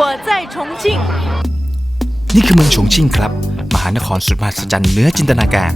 我在重庆。 นี่คือเมืองฉงชิ่งครับ มหานครสุดมหัศจรรย์เหนือจินตนาการ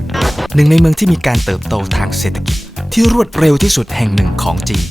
หนึ่งในเมืองที่มีการเติบโตทางเศรษฐกิจ ที่รวดเร็วที่สุดแห่งหนึ่งของจีน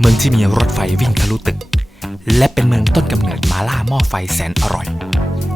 เมืองที่มีรถไฟวิ่งทะลุตึก และเป็นเมืองต้นกำเนิดมาล่าหม้อไฟแสนอร่อย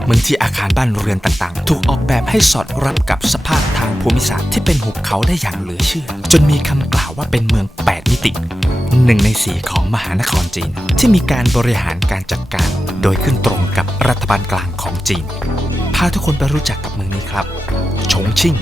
เมืองที่อาคารบ้านเรือนต่างๆ ถูกออกแบบให้สอดรับกับสภาพทางภูมิศาสตร์ที่เป็นหุบเขาได้อย่างเหลือเชื่อ จนมีคำกล่าวว่าเป็นเมือง 8 มิติหนึ่งในสี่ของมหานครจีน ที่มีการบริหารการจัดการ โดยขึ้นตรงกับรัฐบาลกลางของจีน พาทุกคนไปรู้จักกับเมืองนี้ครับฉงชิ่ง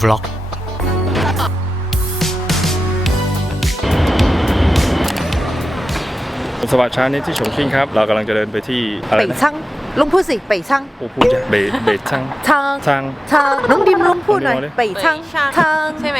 วล็อกสวัสดีเช้านี้ที่ฉงชิ่งครับ เรากำลังจะเดินไปที่อะไร北นะ昌 ลุงพูดสิ北昌 โอ้พูดยากเบเบช่าง 昌 ช่าง 昌น้องดิมลุงพูดหน่อย น้องดิม 北昌昌 ใช่ไหม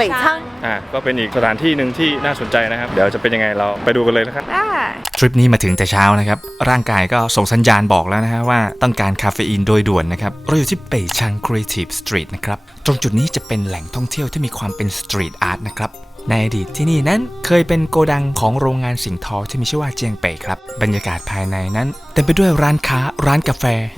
北昌 อ่าก็เป็นอีกสถานที่หนึ่งที่น่าสนใจนะครับ เดี๋ยวจะเป็นยังไงเราไปดูกันเลยนะครับ ได้ ทริปนี้มาถึงแต่เช้านะครับ ร่างกายก็ส่งสัญญาณบอกแล้วนะฮะว่าต้องการคาเฟอีนโดยด่วนนะครับ เราอยู่ที่เป่ยชางครีเอทีฟสตรีทนะครับ ตรงจุดนี้จะเป็นแหล่งท่องเที่ยวที่มีความเป็นสตรีทอาร์ตนะครับ ในอดีตที่นี่นั้นเคยเป็นโกดังของโรงงานสิงห์ทอที่มีชื่อว่าเจียงเป่ยครับ บรรยากาศภายในนั้นเต็มไปด้วยร้านค้า ร้านกาแฟ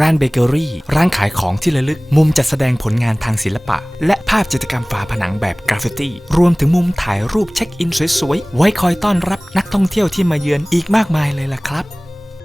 ร้านเบเกอรี่ ร้านขายของที่ระลึก มุมจัดแสดงผลงานทางศิลปะ และภาพจิตรกรรมฝาผนังแบบกราฟฟิตี้ รวมถึงมุมถ่ายรูปเช็คอินสวยๆ ไว้คอยต้อนรับนักท่องเที่ยวที่มาเยือนอีกมากมายเลยล่ะครับ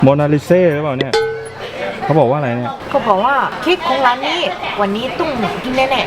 โมนาลิเซ่หรือเปล่าเนี่ยเขาบอกว่าอะไรเนี่ยเขาบอกว่าเค้กของร้านนี้วันนี้ต้องกินแน่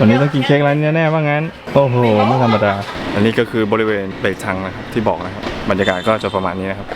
วันนี้ต้องกินเค้กร้านนี้แน่ๆว่างั้น โอ้โห ไม่ธรรมดา อันนี้ก็คือบริเวณเบชังนะครับที่บอกนะครับ บรรยากาศก็จะประมาณนี้นะครับ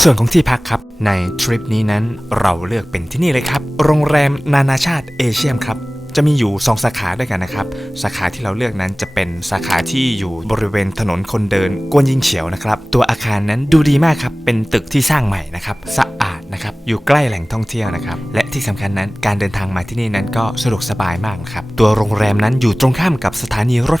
ส่วนของที่พักครับ ในทริปนี้นั้นเราเลือกเป็นที่นี่เลยครับ โรงแรมนานาชาติเอเชียมครับจะมีอยู่ 2 สาขาด้วยกันนะครับ สาขาที่เราเลือกนั้นจะเป็นสาขาที่อยู่บริเวณถนนคนเดินกวนยิงเฉียวนะครับ ตัวอาคารนั้นดูดีมากครับ เป็นตึกที่สร้างใหม่นะครับ สะอาดนะครับ อยู่ใกล้แหล่งท่องเที่ยวนะครับ และที่สำคัญนั้นการเดินทางมาที่นี่นั้นก็สะดวกสบายมากครับ ตัวโรงแรมนั้นอยู่ตรงข้ามกับสถานีรถ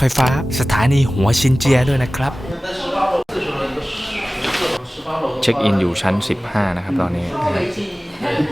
ไฟฟ้า สถานีหัวชินเจียด้วยนะครับ เช็คอินอยู่ชั้น 15 นะครับตอนนี้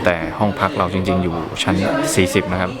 แต่ห้องพักเราจริง ๆ อยู่ชั้น 40 นะครับ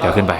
เดี๋ยวขึ้นไป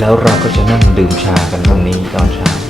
แล้วเราก็จะนั่งดื่มชากันตรงนี้ตอนเช้า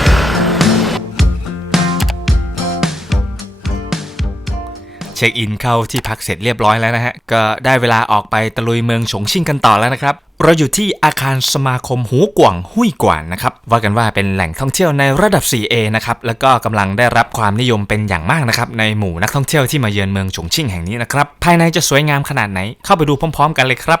เช็คอินเข้าที่พักเสร็จเรียบร้อยแล้วนะฮะ ก็ได้เวลาออกไปตะลุยเมืองฉงชิ่งกันต่อแล้วนะครับ เราอยู่ที่อาคารสมาคมหูกว่างหุยกว่านนะครับ ว่ากันว่าเป็นแหล่งท่องเที่ยวในระดับ 4A นะครับ แล้วก็กำลังได้รับความนิยมเป็นอย่างมากนะครับ ในหมู่นักท่องเที่ยวที่มาเยือนเมืองฉงชิ่งแห่งนี้นะครับ ภายในจะสวยงามขนาดไหน เข้าไปดูพร้อม ๆ กันเลยครับ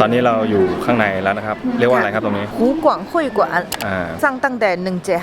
ตอนนี้เราอยู่ข้างในแล้วนะครับ เรียกว่าอะไรครับตรงนี้ๆหูกวางหุยกวานอ่าสร้างตั้งแต่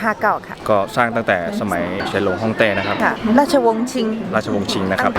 1759 ค่ะ ก็สร้างตั้งแต่สมัยเชนหลงฮ่องเต้นะครับ ค่ะ ราชวงศ์ชิง ราชวงศ์ชิงนะครับ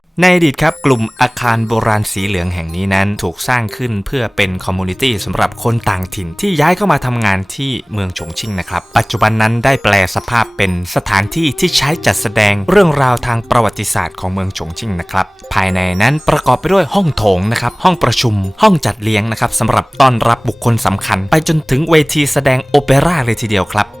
ในอดีตครับกลุ่มอาคารโบราณสีเหลืองแห่งนี้นั้น ถูกสร้างขึ้นเพื่อเป็นคอมมูนิตี้สำหรับคนต่างถิ่นที่ย้ายเข้ามาทำงานที่เมืองฉงชิ่งนะครับ ปัจจุบันนั้นได้แปลสภาพเป็นสถานที่ที่ใช้จัดแสดงเรื่องราวทางประวัติศาสตร์ของเมืองฉงชิ่งนะครับ ภายในนั้นประกอบไปด้วยห้องโถงนะครับห้องประชุม ห้องจัดเลี้ยงนะครับสำหรับต้อนรับบุคคลสำคัญ ไปจนถึงเวทีแสดงโอเปร่าเลยทีเดียวครับ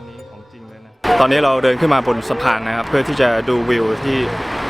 ตอนนี้เราเดินขึ้นมาบนสะพานนะครับ เพื่อที่จะดูวิวที่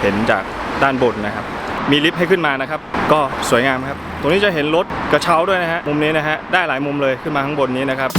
เห็นจากด้านบนนะครับ มีลิฟต์ให้ขึ้นมานะครับ ก็สวยงามครับ ตรงนี้จะเห็นรถกระเช้าด้วยนะฮะมุมนี้นะฮะได้หลายมุมเลยขึ้นมาข้างบนนี้นะครับ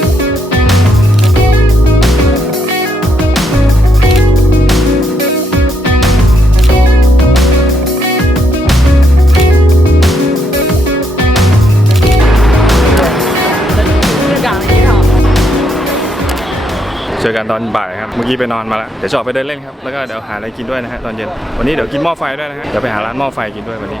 จอกันตอนบ่ายครับ เมื่อกี้ไปนอนมาแล้ว เดี๋ยวจะออกไปเดินเล่นครับ แล้วก็เดี๋ยวหาอะไรกินด้วยนะฮะตอนเย็น วันนี้เดี๋ยวกินหม้อไฟด้วยนะฮะ เดี๋ยวไปหาร้านหม้อไฟกินด้วยวันนี้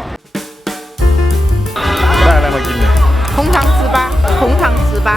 ได้อะไรมากินเนี่ย 红糖糍粑，红糖糍粑。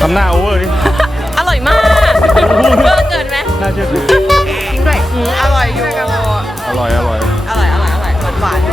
ทำหน้าโอเวอร์ดิ อร่อยมากเวอร์เกินไหม น่าเชื่อถือ จริงด้วยอืมอร่อยอยู่ อร่อย อร่อย อร่อย อร่อย อร่อยหวานหวาน คื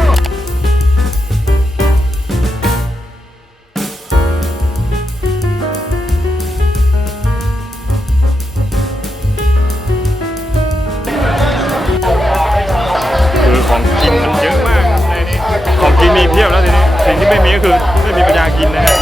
ของกินมีเพียบแล้วทีนี้สิ่งที่ไม่มีก็คือไม่มีปัญญากินนะฮะ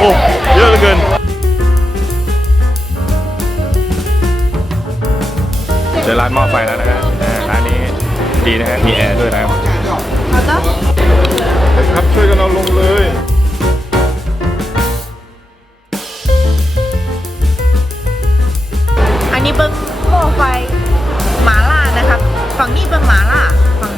โอ้เยอะเหลือเกินเจอร้านหม้อไฟแล้วนะฮะอ่าร้านนี้ดีนะฮะมีแอร์ด้วยนะครับครับช่วยกันเอาลงเลย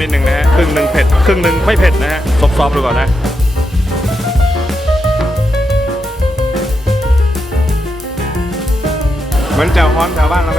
นิดนึงนะฮะ ครึ่งหนึ่งเผ็ด ครึ่งหนึ่งไม่เผ็ดนะฮะ ซอฟๆดูก่อนนะ เหมือนแจ่วฮ้อนแถวบ้านเราไหม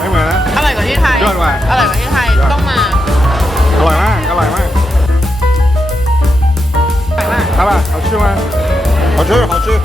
ไม่เหมือนนะ อร่อยกว่าที่ไทย ยอดกว่า อร่อยกว่าที่ไทย ยอด ต้องมา อร่อยมาก อร่อยมาก อร่อยมาก 好吧，好吃吗？好吃，好吃。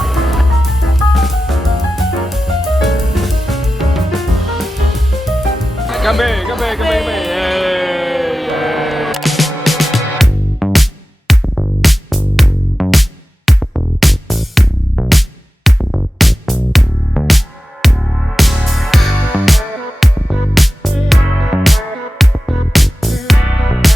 干杯！干杯！干杯！干杯！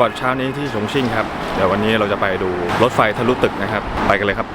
วัสดิ์เช้านี้ที่ฉงชิ่งครับ เดี๋ยววันนี้เราจะไปดูรถไฟทะลุตึกนะครับ ไปกันเลยครับ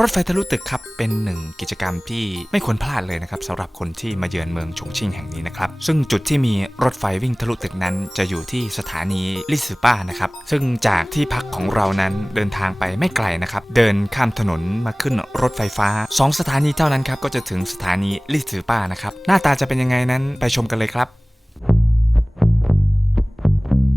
รถไฟทะลุตึกครับเป็นหนึ่งกิจกรรมที่ไม่ควรพลาดเลยนะครับสำหรับคนที่มาเยือนเมืองฉงชิ่งแห่งนี้นะครับ ซึ่งจุดที่มีรถไฟวิ่งทะลุตึกนั้น จะอยู่ที่สถานีลิซือป้านะครับ ซึ่งจากที่พักของเรานั้นเดินทางไปไม่ไกลนะครับ เดินข้ามถนนมาขึ้นรถไฟฟ้า 2 สถานีเท่านั้นครับก็จะถึงสถานีลิซือป้านะครับหน้าตาจะเป็นยังไงนั้นไปชมกันเลยครับ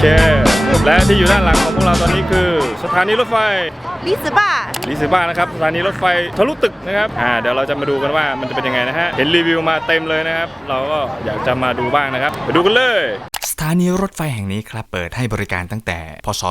โอเคและที่อยู่ด้านหลังของพวกเราตอนนี้คือ สถานีรถไฟลิสบ้าลิซิบ้านะครับสถานีรถไฟทะลุตึกนะครับอ่าเดี๋ยวเราจะมาดูกันว่ามันจะเป็นยังไงนะฮะเห็นรีวิวมาเต็มเลยนะครับ เราก็อยากจะมาดูบ้างนะครับไปดูกันเลยส ถานีรถไฟแห่งนี้ครับเปิดให้บริการตั้งแต่ พศ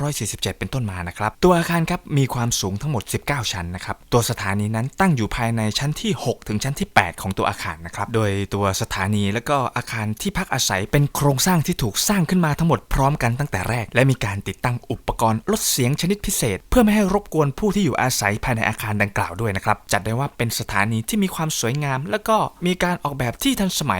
2547 เป็นต้นมานะครับ ตัวอาคารครับมีความสูงทั้งหมด 19 ชั้นนะครับ ตัวสถานีนั้นตั้งอยู่ภายในชั้นที่ 6 ถึงชั้นที่ 8 ของตัวอาคารนะครับ โดยตัวสถานีและก็อาคารที่พักอาศัยเป็นโครงสร้างที่ถูกสร้างขึ้นมาทั้งหมดพร้อมกันตั้งแต่แรก และมีการติดตั้งอุปกรณ์ลดเสียงชนิดพิเศษ เพื่อไม่ให้รบกวนผู้ที่อยู่อาศัยภายในอาคารดังกล่าวด้วยนะครับ จัดได้ว่าเป็นสถานีที่มีความสวยงาม และก็มีการออกแบบที่ทันสมั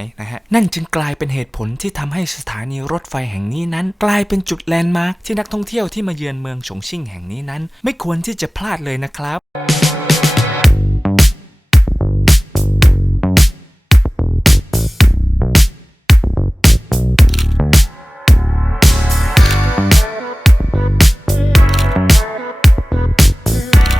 ยนะฮะ นั่นจึงกลายเป็นเหตุผลที่ทำให้สถถานีรถไฟแห่งนี้นั้น กลายเป็นจุดแลนด์มาร์คที่นักท่องเที่ยวที่มาเยือนเมืองฉงชิ่งแห่งนี้นั้น ไม่ควรที่จะพลาดเลยนะครับ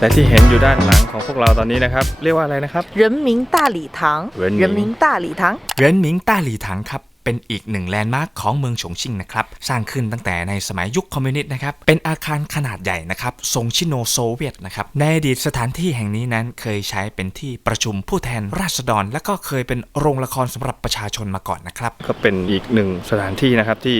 และที่เห็นอยู่ด้านหลังของพวกเราตอนนี้นะครับ เรียกว่าอะไรนะครับ 人民大礼堂人民人民大礼堂 เหรียญหมิงต้าหลีถังครับ เป็นอีกหนึ่งแลนด์มาร์คของเมืองฉงชิ่งนะครับ สร้างขึ้นตั้งแต่ในสมัยยุคคอมมิวนิสต์นะครับ เป็นอาคารขนาดใหญ่นะครับ ทรงชิโนโซเวียตนะครับ ในอดีตสถานที่แห่งนี้นั้นเคยใช้เป็นที่ประชุมผู้แทนราษฎร และก็เคยเป็นโรงละครสำหรับประชาชนมาก่อนนะครับ ก็เป็นอีกหนึ่งสถานที่นะครับที่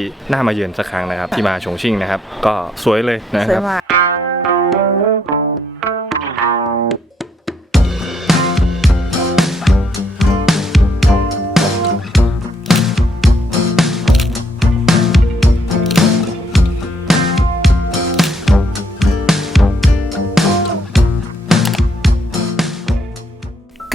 น่ามาเยือนสักครั้งนะครับ ที่มาฉงชิ่งนะครับ ก็สวยเลยนะ ส คว รั ย บ มาก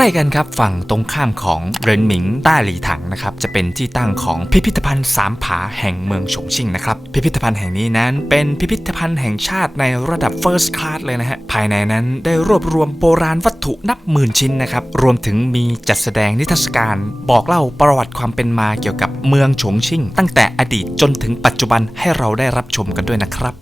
ใกล้กันครับฝั่งตรงข้ามของเรนหมิงต้าหลีถังนะครับจะเป็นที่ตั้งของพิพิธภัณฑ์สามผาแห่งเมืองฉงชิ่งนะครับพิพิธภัณฑ์แห่งนี้นั้น เป็นพิพิธภัณฑ์แห่งชาติในระดับ First Class เลยนะฮะภายในนั้นได้รวบรวมโบราณวัตถุนับหมื่นชิ้นนะครับรวมถึงมีจัดแสดงนิทรรศการ บอกเล่าประวัติความเป็นมาเกี่ยวกับเมืองฉงชิ่ง ตั้งแต่อดีตจนถึงปัจจุบันให้เราได้รับชมกันด้วยนะครับ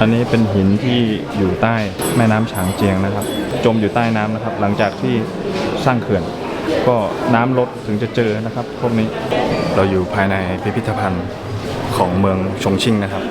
อันนี้เป็นหินที่อยู่ใต้แม่น้ำฉางเจียงนะครับ จมอยู่ใต้น้ำนะครับ หลังจากที่ สร้างเขื่อน ก็น้ำลดถึงจะเจอนะครับ พวกนี้เราอยู่ภายในพิพิธภัณฑ์ของเมืองชงชิ่งนะครับ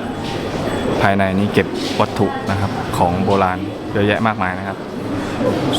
ภายในนี้เก็บวัตถุนะครับของโบราณเยอะแยะมากมายนะครับ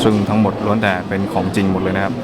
ซึ่งทั้งหมดล้วนแต่เป็นของจริงหมดเลยนะครับ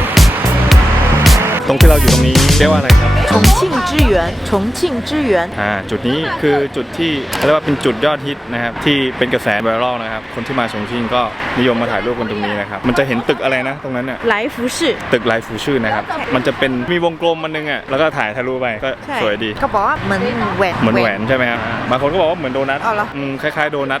重庆之源。 อ่าจุดนี้คือจุดที่เรียกว่าเป็นจุดยอดฮิตนะครับ ที่เป็นกระแสไวรัลนะครับ คนที่มาชงชิ่งก็นิยมมาถ่ายรูปกันตรงนี้นะครับ มันจะเห็นตึกอะไรนะตรงนั้นเนี่ย 来福士， ตึกลายฟูชื่อนะครับ มันจะเป็นมีวงกลมมันนึงอ่ะแล้วก็ถ่ายทะลุไปก็ ใช่ สวยดี เขาบอกว่าเหมือนแหวน เหมือนแหวนใช่ไหมครับอ่าบางคนก็บอกว่าเหมือนโดนัท เอาเหรอ อืมคล้ายๆโดนัท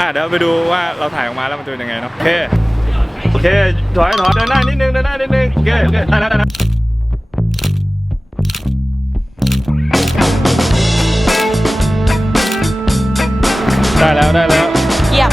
อ่ะเดี๋ยวไปดูว่าเราถ่ายออกมาแล้วมันจะเป็นยังไงเนาะโอเคโอเคถอยถอยเดินหน้านิดนึงเดินหน้านิดนึงโอเคโอเคได้แล้วได้แล้ว ได้แล้วได้แล้ว เยี่ยม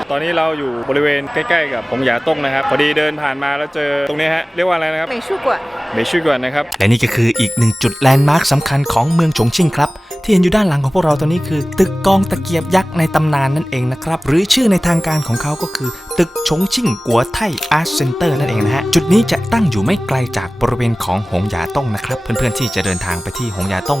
ตอนนี้เราอยู่บริเวณใกล้ๆกับผงหยาต้งนะครับ พอดีเดินผ่านมาแล้วเจอตรงนี้ฮะเรียกว่าอะไรนะครับเมชูกวนเมชูกวนนะครับ และนี่ก็คืออีกหนึ่งจุดแลนด์มาร์คสำคัญของเมืองฉงชิ่งครับที่เห็นอยู่ด้านหลังของพวกเราตอนนี้คือตึกกองตะเกียบยักษ์ในตำนานนั่นเองนะครับ หรือชื่อในทางการของเขาก็คือ ตึกฉงชิ่งกัวไทอาร์ตเซ็นเตอร์นั่นเองนะฮะ จุดนี้จะตั้งอยู่ไม่ไกลจากบริเวณของหงหยาต้งนะครับ เพื่อนๆที่จะเดินทางไปที่หงหยาต้ง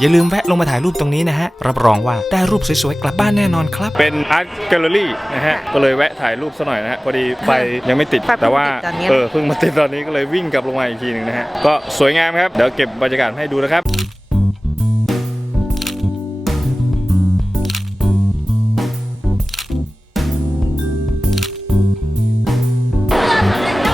อย่าลืมแวะลงมาถ่ายรูปตรงนี้นะฮะ รับรองว่าได้รูปสวยๆกลับบ้านแน่นอนครับ เป็นอาร์ตแกลเลอรี่นะฮะ ก็เลยแวะถ่ายรูปซะหน่อยนะฮะ พอดีไฟยังไม่ติด ไฟเพิ่งแต่ว่าติดตอนนี้เออเพิ่งมาติดตอนนี้ก็เลยวิ่งกลับลงมาอีกทีหนึ่งนะฮะ ก็สวยงามครับ เดี๋ยวเก็บบรรยากาศให้ดูนะครับ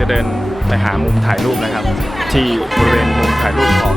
จะเดินไปหามุมถ่ายรูปนะครับ ที่บริเวณมุมถ่ายรูปของ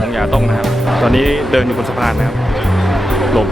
องหยาต้งนะครับ ตอนนี้เดินอยู่บนสะพานนะครับ หลบ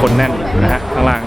คนแน่นนะฮะข้างล่าง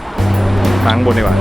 มาข้างบนดีกว่า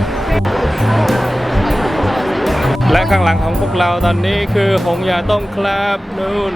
และข้างหลังของพวกเราตอนนี้คือหงหยาต้งครับนู่น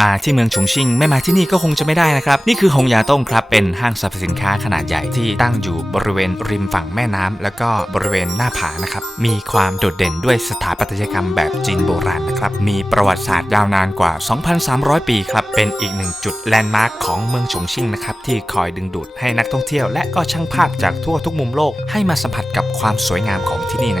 มาที่เมืองฉงชิ่ง ไม่มาที่นี่ก็คงจะไม่ได้นะครับ นี่คือหงยาต้งครับเป็นห้างสรรพสินค้าขนาดใหญ่ที่ตั้งอยู่บริเวณริมฝั่งแม่น้ำแล้วก็บริเวณหน้าผานะครับมีความโดดเด่นด้วยสถาปัตยกรรมแบบจีนโบราณนะครับมีประวัติศาสตร์ยาวนานกว่า 2,300 ปีครับเป็นอีกหนึ่งจุดแลนด์มาร์คของเมืองฉงชิ่งนะครับที่คอยดึงดูดให้นักท่องเที่ยว และก็ช่างภาพจากทั่วทุกมุมโลกให้มาสัมผัสกับความสวยงามของที่นี่น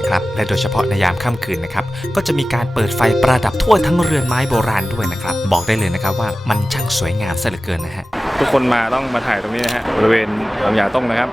ะครับและโดยเฉพาะในยามค่ำคืนนะครับก็จะมีการเปิดไฟประดับทั่วทั้งเรือนไม้โบราณด้วยนะครับบอกได้เลยนะครับว่ามันช่างสวยงามซะเหลือเกินนะฮะทุกคนมาต้องมาถ่ายตรงนี้นะฮะบริเวณลำหยาต้งนะครับ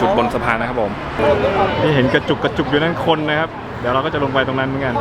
จุดบนสะพานนะครับผมนี่เห็นกระจุกกระจุกอยู่นั่นคนนะครับ เดี๋ยวเราก็จะลงไปตรงนั้นเหมือนกัน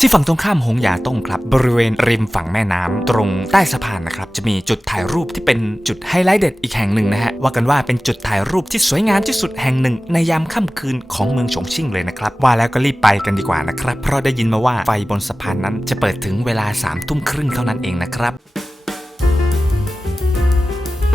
ที่ฝั่งตรงข้ามหงหยาต้งครับ บริเวณริมฝั่งแม่น้ำตรงใต้สะพานนะครับจะมีจุดถ่ายรูปที่เป็นจุดไฮไลท์เด็ดอีกแห่งหนึ่งนะฮะว่ากันว่าเป็นจุดถ่ายรูปที่สวยงามที่สุดแห่งหนึ่ง ในยามค่ำคืนของเมืองฉงชิ่งเลยนะครับว่าแล้วก็รีบไปกันดีกว่านะครับเพราะได้ยินมาว่าไฟบนสะพานนั้นจะเปิดถึงเวลา3ามทุ่มครึ่งเท่านั้นเองนะครับ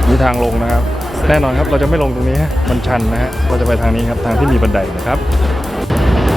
นี่ทางลงนะครับ แน่นอนครับเราจะไม่ลงตรงนี้ฮะมันชันนะฮะเราจะไปทางนี้ครับทางที่มีบันไดนะครับ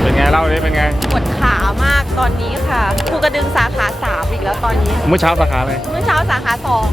เป็นไงเล่าดิเป็นไง ปวดขามากตอนนี้ค่ะภูกระดึงสาขาสามอีกแล้วตอนนี้ เมื่อเช้าสาขาเลยเมื่อเช้าสาขาสอง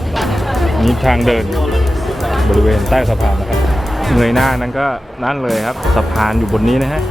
นี่ทางเดินบริเวณใต้สะพานนะครับเงยหน้านั้นก็นั่นเลยครับสะพานอยู่บนนี้นะฮะ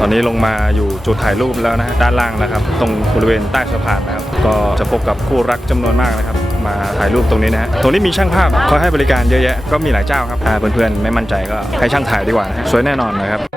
ตอนนี้ลงมาอยู่จุดถ่ายรูปแล้วนะฮะด้านล่างนะครับ ตรงบริเวณใต้สะพานนะครับ ก็จะพบกับคู่รักจำนวนมากนะครับ มาถ่ายรูปตรงนี้นะฮะตรงนี้มีช่างภาพคอยให้บริการเยอะแยะก็มีหลายเจ้าครับอ่าเพื่อนๆไม่มั่นใจก็ให้ช่างถ่ายดีกว่านะฮะสวยแน่นอนนะครับ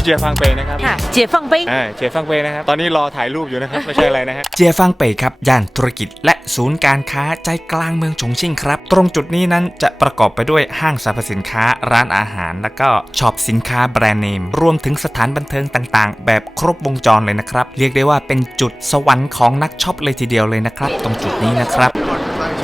อยู่ที่เจียฟังเปนะครับค่ะเจี๋ยฟังเป้อ่าเจียฟังเปนะครับ ตอนนี้รอถ่ายรูปอยู่นะครับ ไม่ใช่อะไรนะฮะ เจียฟางเป่ยครับย่านธุรกิจและศูนย์การค้าใจกลางเมืองฉงชิ่งครับ ตรงจุดนี้นั้นจะประกอบไปด้วยห้างสรรพสินค้าร้านอาหาร แล้วก็ช็อปสินค้าแบรนด์เนม รวมถึงสถานบันเทิงต่างๆ แบบครบวงจรเลยนะครับ เรียกได้ว่าเป็นจุดสวรรค์ของนักช็อปเลยทีเดียวเลยนะครับ ตรงจุดนี้นะครับ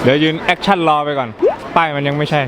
เดี๋ยวยืนแอคชั่นรอไปก่อน ป้ายมันยังไม่ใช่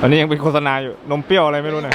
ตอนนี้ยังเป็นโฆษณาอยู่ นมเปรี้ยวอะไรไม่รู้เนี่ย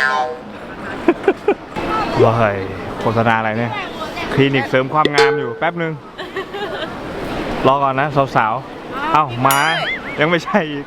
ว้ายโฆษณาอะไรเนี่ย คลินิกเสริมความงามอยู่แป๊บหนึ่งรอก่อนนะสาวๆ เอ้ามา ยังไม่ใช่อีก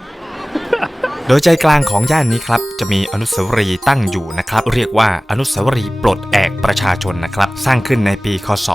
โดยใจกลางของย่านนี้ครับ จะมีอนุสาวรีย์ตั้งอยู่นะครับ เรียกว่าอนุสาวรีย์ปลดแอกประชาชนนะครับ สร้างขึ้นในปีคศ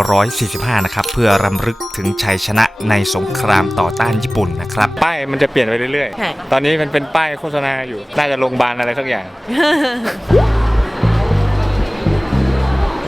1945 นะครับ เพื่อรำลึกถึงชัยชนะในสงครามต่อต้านญี่ปุ่นนะครับ ป้ายมันจะเปลี่ยนไปเรื่อยใช่ๆตอนนี้มันเป็นป้ายโฆษณาอยู่ น่าจะโรงพยาบาลอะไรสักอย่าง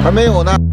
还没有呢。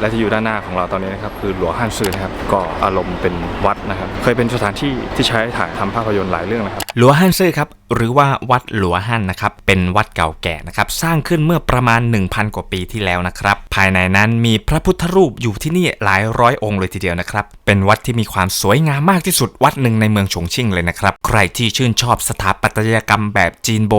และที่อยู่ด้านหน้าของเราตอนนี้นะครับคือหลวงฮั่นซือนะครับก็อารมณ์เป็นวัดนะครับเคยเป็นสถานที่ที่ใช้ถ่ายทำภาพยนตร์หลายเรื่องนะครับหลัวฮั่นซื่อครับหรือว่าวัดหลัวฮั่นนะครับเป็นวัดเก่าแก่นะครับสร้างขึ้นเมื่อประมาณ 1,000 กว่าปีที่แล้วนะครับภายในนั้นมีพระพุทธรูปอยู่ที่นี่หลายร้อยองค์เลยทีเดียวนะครับเป็นวัดที่มีความสวยงามมากที่สุดวัดหนึ่งในเมืองฉงชิ่งเลยนะครับใครที่ชื่นชอบสถาปัตยกรรมแบบจีนโบ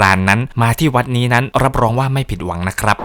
ราณนั้น มาที่วัดนี้นั้นรับรองว่าไม่ผิดหวังนะครับ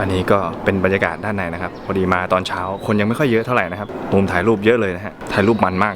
อันนี้ก็เป็นบรรยากาศด้านในนะครับ พอดีมาตอนเช้าคนยังไม่ค่อยเยอะเท่าไหร่นะครับมุมถ่ายรูปเยอะเลยนะฮะ ถ่ายรูปมันมาก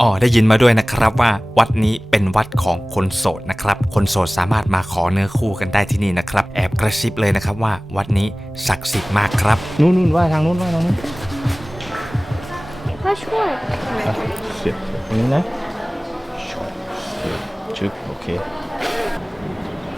อ๋อได้ยินมาด้วยนะครับว่าวัดนี้เป็นวัดของคนโสดนะครับ คนโสดสามารถมาขอเนื้อคู่กันได้ที่นี่นะครับ แอบกระซิบเลยนะครับว่าวัดนี้ศักดิ์สิทธิ์มากครับ นู่นนู่นว่าทางนู้นว่าทางนู้นถ้าช่วยเสียบตรงนี้นะชึบโอเค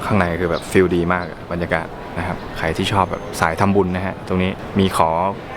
ข้างในคือแบบฟิลดีมากอะบรรยากาศ นะครับ ใครที่ชอบแบบสายทำบุญนะฮะ ตรงนี้มีขอ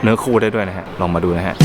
เนื้อคู่ได้ด้วยนะฮะ ลองมาดูนะฮะ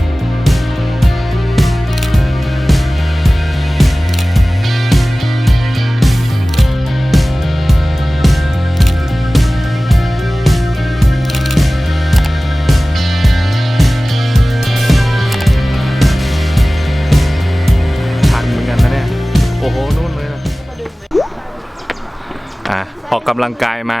อะออกกำลังกายมา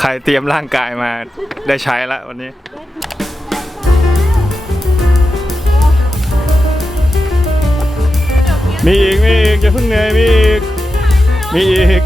ใครเตรียมร่างกายมาได้ใช้แล้ววันนี้มีอีก มีอีกอย่าเพิ่งเหนื่อยมีอีก มีอีก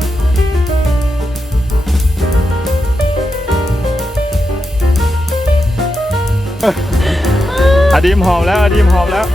อดีมหอมแล้ว อดีมหอมแล้ว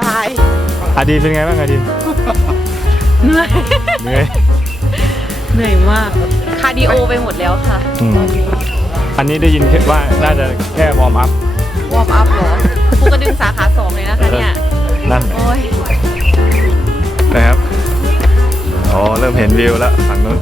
ตาย อดีมเป็นไงบ้างอดีม เหนื่อย เหนื่อยเหนื่อยมาก คาร์ดิโอไปหมดแล้วค่ะ อืมอันนี้ได้ยินแค่ว่าน่าจะแค่วอร์มอัพวอร์มอัพเหรอภูกระดึงสาขาสองเลยนะคะเนี่ย นั่น โอ้ย นะครับ อ๋อ เริ่มเห็นวิวแล้วฝั่งนู้น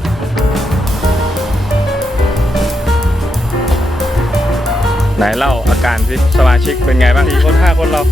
ไหนเล่าอาการสิสมาชิกเป็นไงบ้างสี่คนห้าคนเรา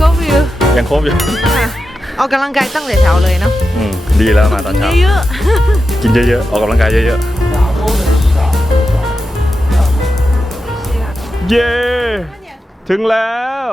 ก็วิวยังครบอยู่ ออกกำลังกายตั้งแต่เช้าเลยเนาะอืมดีแล้วมาตอนเช้าเยอะกินเยอะๆออกกำลังกายเยอะๆเย้ถึงแล้ว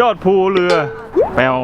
ยอดภูเรือแปว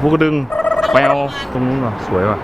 ภูกระดึงแปวตรงนู้นว่ะสวยว่ะ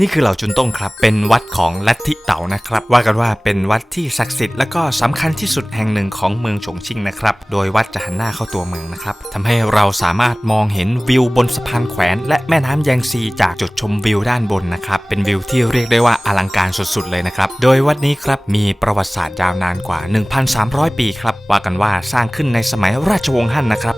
นี่คือเหล่าจุนต้งครับ เป็นวัดของลัทธิเต๋านะครับ ว่ากันว่าเป็นวัดที่ศักดิ์สิทธิ์และก็สำคัญที่สุดแห่งหนึ่งของเมืองฉงชิ่งนะครับ โดยวัดจะหันหน้าเข้าตัวเมืองนะครับทำให้เราสามารถมองเห็นวิวบนสะพานแขวน และแม่น้ำแยงซีจากจุดชมวิวด้านบนนะครับ เป็นวิวที่เรียกได้ว่าอลังการสุดๆเลยนะครับ โดยวัดนี้ครับมีประวัติศาสตร์ยาวนานกว่า 1,300 ปีครับ ว่ากันว่าสร้างขึ้นในสมัยราชวงศ์ฮั่นนะครับ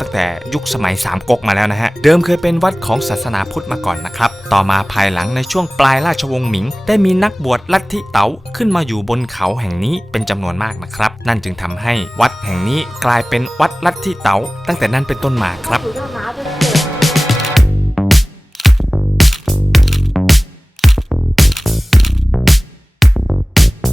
ตั้งแต่ยุคสมัยสามก๊กมาแล้วนะฮะ เดิมเคยเป็นวัดของศาสนาพุทธมาก่อนนะครับ ต่อมาภายหลังในช่วงปลายราชวงศ์หมิง ได้มีนักบวชลัทธิเต๋าขึ้นมาอยู่บนเขาแห่งนี้เป็นจำนวนมากนะครับ นั่นจึงทำให้วัดแห่งนี้กลายเป็นวัดลัทธิเต๋าตั้งแต่นั้นเป็นต้นมาครับ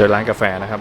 จอร้านกาแฟนะครับ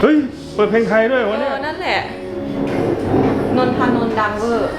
เฮ้ย เปิดเพลงไทยด้วยวะเอเนี่ยอนั่นแหละ นนทานนท์ดังเวอร์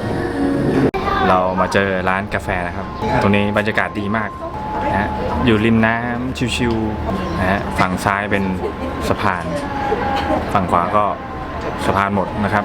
เรามาเจอร้านกาแฟนะครับ ตรงนี้บรรยากาศดีมากนะฮะอยู่ริมน้ำชิวๆนะฮะฝั่งซ้ายเป็นสะพาน ฝั่งขวาก็ สะพานหมดนะครับ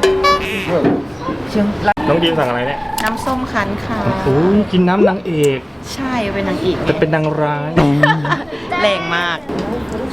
น้องดีมสั่งอะไรเนี่ย น้ำส้มคั้นค่ะ โอ้ยกินน้ำนางเอก ใช่เป็นนางเอกไง จะเป็นนางร้าย แรงมาก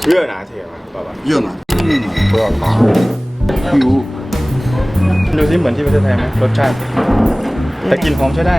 เชื่อหนาเถียงป่าว 热呢？嗯，不要打。比如 ดูสิเหมือนที่ประเทศไทยไหมรสชาติ แต่กลินหอมใช้ได้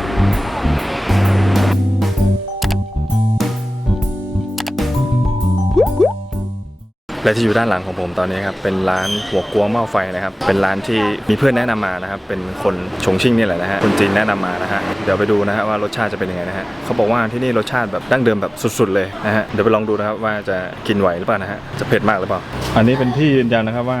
และที่อยู่ด้านหลังของผมตอนนี้ครับเป็นร้านหัวกัวงหม้อไฟนะครับ เป็นร้านที่มีเพื่อนแนะนำมานะครับ เป็นคนชงชิ่งนี่แหละนะฮะคนจีนแนะนำมานะฮะเดี๋ยวไปดูนะฮะว่ารสชาติจะเป็นยังไงนะฮะเขาบอกว่าที่นี่รสชาติแบบดั้งเดิมแบบสุดๆเลยนะฮะเดี๋ยวไปลองดูนะครับว่าจะกินไหวหรือเปล่านะฮะจะเผ็ดมากหรือเปล่า อันนี้เป็นที่ยืนยันนะครับว่า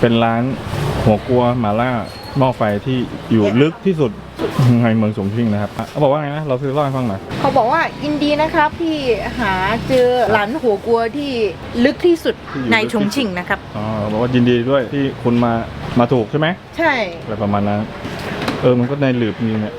เป็นร้านหัวกัวหมาล่าหม้อไฟที่อยู่ลึกที่สุด ในเมืองสงชิ่งนะครับเขาบอกว่าไงนะ เราซื้อเล่าให้ฟังหน่อย เขาบอกว่ายินดีนะครับที่หาเจอหลันหัวกัวที่ลึกที่สุดในชงชิ่งนะครับ อ๋อบอกว่ายินดีด้วยที่คุณมา มาถูกใช่ไหมใช่ อะไรประมาณนั้น เออ มันก็ในหลืบนี่เนี่ย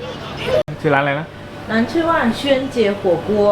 ชื่อร้านอะไรนะ ร้านชื่อว่าเชียนเจียหัวกัว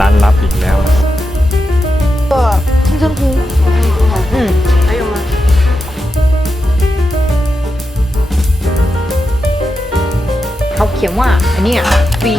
ร้านลับอีกแล้วนะก็ซึ่งซึ่งคือืม เขาเขียนว่าอันเนี้ฟรี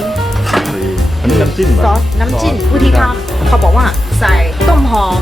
ฟรีอันนี้น้ำจิ้มเหรซอสน้ำจิ้มวิธีทำเขาบอกว่าใส่ต้มหอม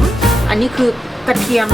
อันนี้คือกระเทียม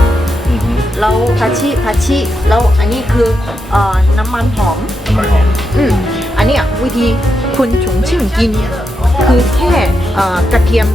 อือฮึแล้วผักชีผักชีแล้วอันนี้คือเอ่อน้ำมันหอม น้ำมันหอมอืมอันเนี้ยวิธีคุณฉงชิ่งกิน คือแค่เอ่อกระเทียม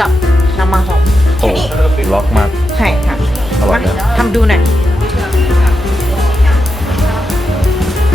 กับน้ำมันหอมโอ้แค่นี้ล็อกมาก ใช่ค่ะอร่อยมานะทำดูหน่อย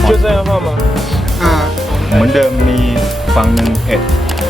ชื่อเสื้อพ่อมา啊， เหมือนเดิมมีฝั่งหนึ่งเผ็ด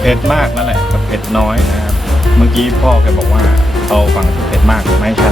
เผ็ดมากนั่นแหละกับเผ็ดน้อยนะครับ เมื่อกี้พ่อแกบอกว่าเอาฝั่งที่เผ็ดมากไม่ใช่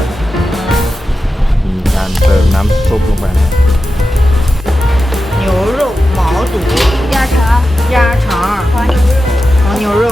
มีการเติมน้ำซุปลงไปนะครับ 牛肉毛肚鸭肠鸭肠黄牛肉黄牛肉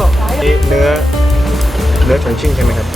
นี่เนื้อ เนื้อชงชิ่งใช่ไหมครับ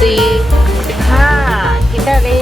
สี่สิบห้า กินได้เร็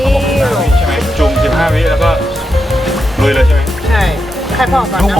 วใช่ไหมจุ่ม15 วิแล้วก็ลุยเลยใช่ไหมใช่ใครพ่อก่อนนะ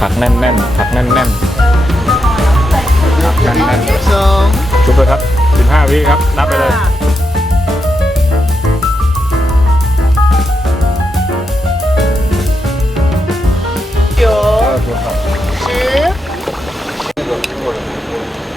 ผักแน่นแน่นผักแน่นๆผักแน่นสองชุบเลยครับ 15 วิครับ นับไปเลย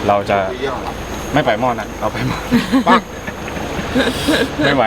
เราจะ ไม่ไปหม้อนะเอาไปหม้อปักไม่ไหว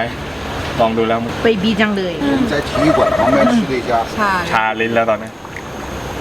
ลองดูแล้ว เบบีจังเลย 我们在体育馆旁边吃的一家 ใช่ ชาลิ้นแล้วตอนนี้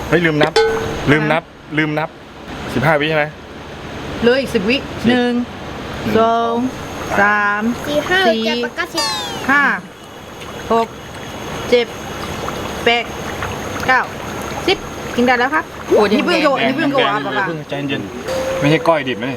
เฮ้ย ลืมนับ ลืมนับ ลืมนับ 15 วิใช่ไหม เลยอีกสิบวิหนึ่งสองสามสี่ห้าหกเจ็ดแปดเก้าสิบกิ นได้แล้วครับโอ้ยนี่เพิ่งโกนี่เพิ่งโกอะแดป๊างๆป๊าเพิ่งใจเย็นๆไม่ใช่ก้อยดิบนะ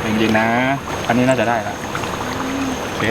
ใจเย็นๆนะ อันนี้น่าจะได้ละโอเค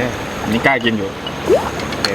อันนี้กล้ากินอยู่โอเค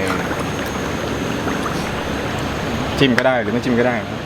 จิ้มก็ได้หรือไม่จิ้มก็ได้นะ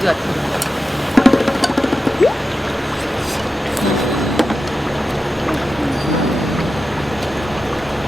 เดือด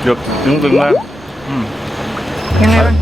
เดือบตึงๆมากอืมยังไงบ้าง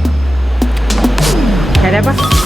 ใช้ได้ปะอร่อยกิ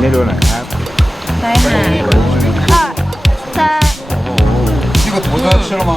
นให้ดูหน่อยครับได้ค่ะค่ะจะ 이거 도사 싫어마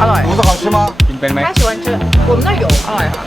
อร่อย 도사 가시마 กินเป็นไหม ถ้าชวนเชิญผมน่าอยู่อร่อยค่ะ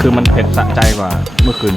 คือมันเผ็ดสะใจกว่าเมื่อคืน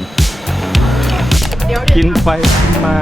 เดี๋ยวกินไปกินมา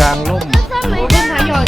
กลางร่ม ผมเพิ่งทายอด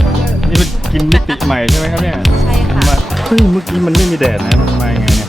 นี่มันกินมิติใหม่ใช่ไหมครับเนี่ยใช่ค่ะ มาเฮ้ยเมื่อกี้มันไม่มีแดดนะมันมายังไงเนี่ย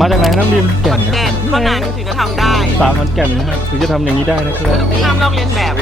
มาจากไหนน้ำดิมขอนแก่นเท่านั้นถึงจะทำได้สามมันแก่นนะถึงจะทำอย่างนี้ได้นะครับไม่ทำลองเรียนแบบ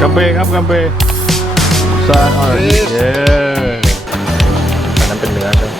กัมเบครับกัมเบซานออร์เย้อันนั้นเป็นเนื้อใช่ไหม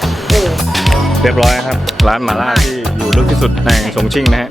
เรียบร้อยครับ ร้านหมาล่าที่อยู่ลึกที่สุดในสงชิงนะฮะ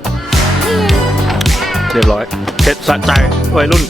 เรียบร้อยเข็ดสะใจวัยรุ่น